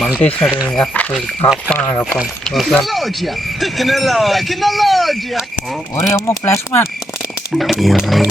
మంటేసినాడు ఇంకా కప్పం ఒరే అమ్మ ఫ్లాష్ మ్యాన్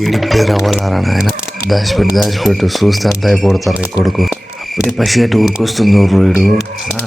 ఇడిపే రావాలరా నాయన? దాచిపెట్టు దాచిపెట్టు. చూస్తే అంత అయిపోతారు ఈ కొడుకు. అప్పుడే పసిగట్టి ఊరికొస్తుంది రోయుడు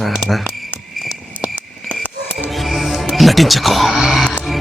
రా రా. నటించకు.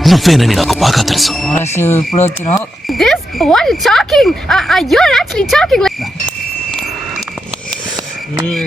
నువ్వేనని నాకు బాగా తెలుసు. ఇప్పుడు వచ్చినావు. This? What you talking? Uh, uh, you're actually talking like.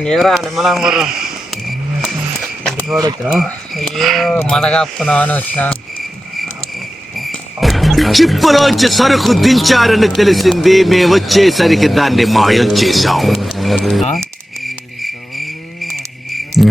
ఎవరా నిమ్మలం కూడా వచ్చినా అయ్యో మన కప్పుకున్నామని వచ్చినా చిప్పులోంచి సరుకు దించారని తెలిసింది మేము వచ్చేసరికి దాన్ని మాయం చేశాం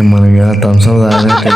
మనకి తాగినట్టే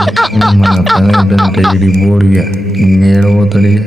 మన పని బోడిగా ఇంకేడబోతాడు ఇక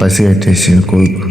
పసి కట్టేసి కొడుకు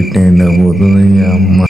ఇట్నే ఎండకు పోతుంది ఇక అమ్మ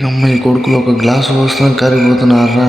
అమ్మ ఈ కొడుకులు ఒక గ్లాసు వస్తాం కరిగిపోతున్నారా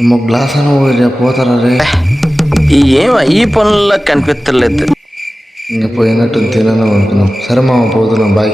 ఏమో గ్లాస్ అని రేపు పోతారా రే? ఏం ఈ పనుల్లో కనిపించలేదు ఇంకా పోయినట్టు తినను అనుకున్నాం సరే మామ పోతున్నాం. బాయ్.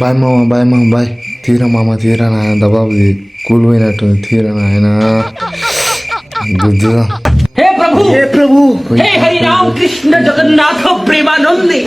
బాయ్ మామ బాయ్ మామ బాయ్. తీరా మామ తీరా నాయన. దబాబు కూలిపోయినట్టు తీరా నాయన. గుద్దుదాం. ప్రభు హే ప్రభు హే హరి రామ కృష్ణ జగన్నాథ ప్రేమానంది.